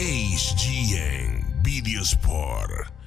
HDN Videosport.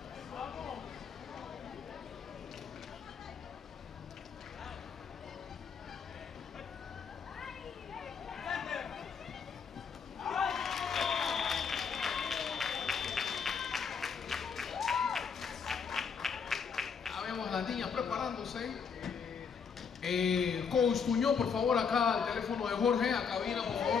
Coach por favor, acá al teléfono de Jorge, a cabina, por favor.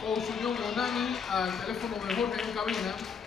Coach Tuñón Bonani, al teléfono de Jorge en cabina.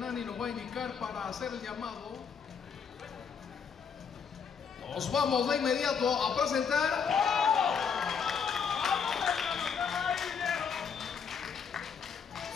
Nuestra querida Nani, nos va a indicar para hacer el llamado. Nos vamos de inmediato a presentar.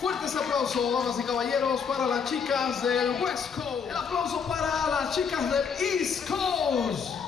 Fuertes aplausos, damas y caballeros, para las chicas del West Coast. El aplauso para las chicas del East Coast.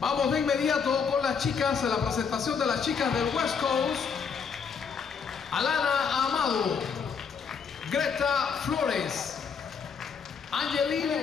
Vamos de inmediato con las chicas, en la presentación de las chicas del West Coast. Alana Amado, Greta Flores, Angelino,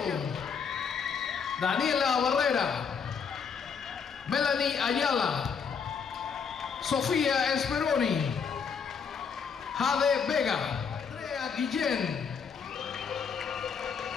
Daniela Barrera, Melanie Ayala, Sofía Esperoni, Jade Vega, Andrea Guillén,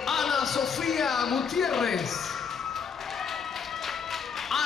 Ana Sofía Gutiérrez,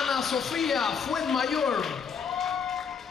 Ana Sofía Fuenmayor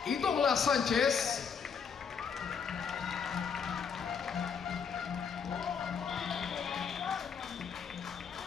y Douglas Sánchez.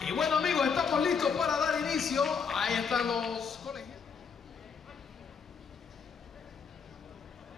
Y bueno amigos, estamos listos para dar inicio. Ahí están los colegios.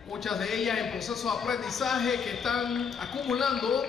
Muchas de ellas en proceso de aprendizaje que están acumulando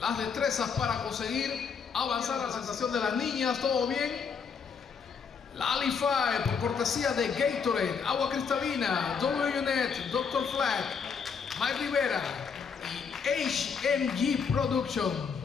las destrezas para conseguir avanzar la sensación de las niñas. ¿Todo bien? La Alify por cortesía de Gatorade, Agua Cristalina, WNet, Dr. Flag, Mike Rivera y HMG Production.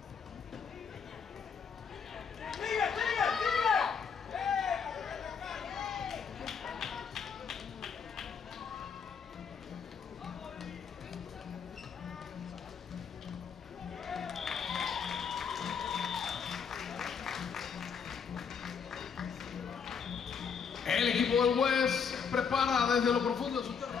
Equipo del prepara desde lo profundo de su terreno.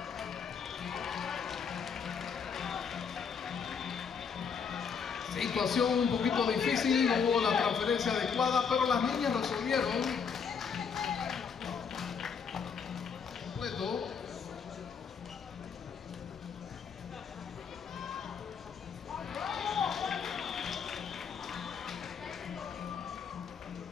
Situación un poquito difícil, no hubo la transferencia adecuada, pero las niñas resolvieron.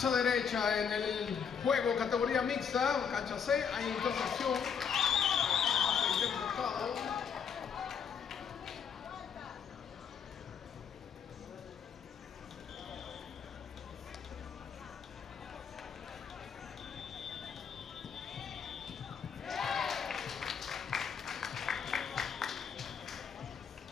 Cancha derecha en el juego categoría mixta, cancha C, hay intersección.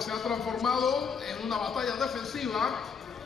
Se ha transformado en una batalla defensiva.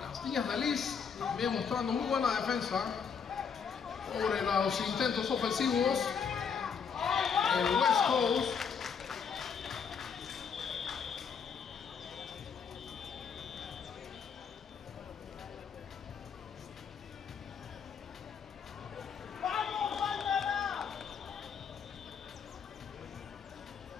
Las niñas de Liz también mostrando muy buena defensa sobre los intentos ofensivos. El West Coast.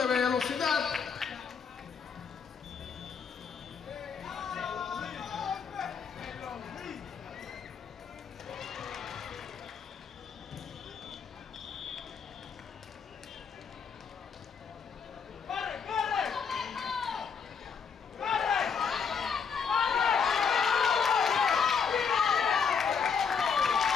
De velocidad.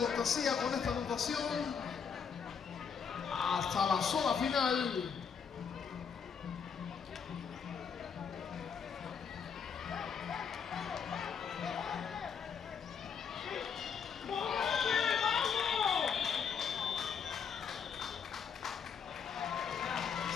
Cortesía con esta anotación. Hasta la zona final.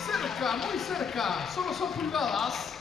Cerca, muy cerca, solo son pulgadas.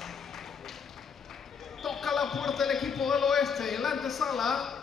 Toca la puerta el equipo del oeste en la antesala.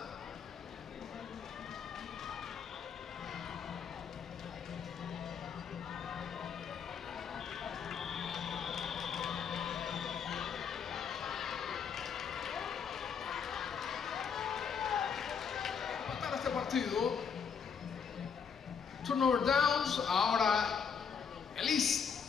Partido. Turnover downs. Ahora Elise.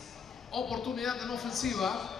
Oportunidad en ofensiva.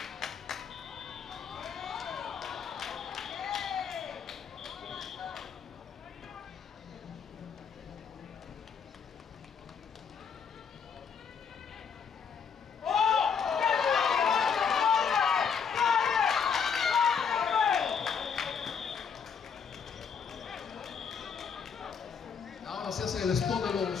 Ahora se hace el spot de los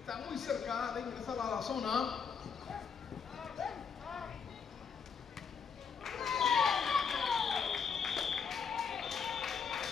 Está muy cerca de ingresar a la zona.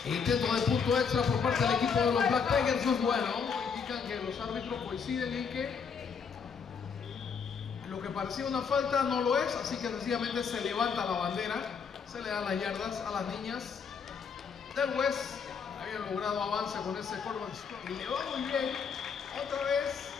Intento de punto extra por parte del equipo de los Black Tigers no es bueno. Indican que los árbitros coinciden en que parecía una falta, no lo es, así que sencillamente se levanta la bandera, se le dan las yardas a las niñas del West. Había logrado avance con ese quarterback y le va muy bien. Otra vez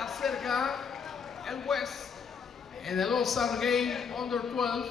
acerca el West en el All-Star Game Under 12.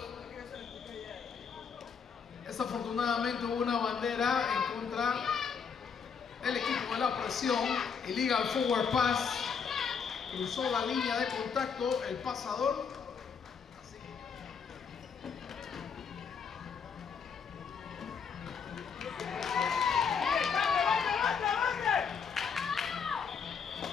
Desafortunadamente hubo una bandera en contra del equipo de la presión. Illegal forward pass. Cruzó la línea de contacto el pasador.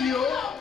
you.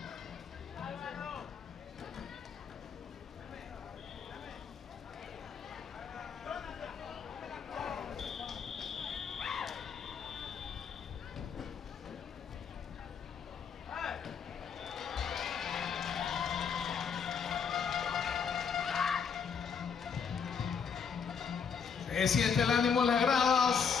Es siente el ánimo en las gradas.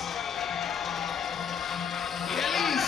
Feliz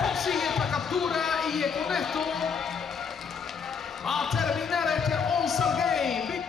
consigue esta captura y con esto va a terminar este All-Star Game.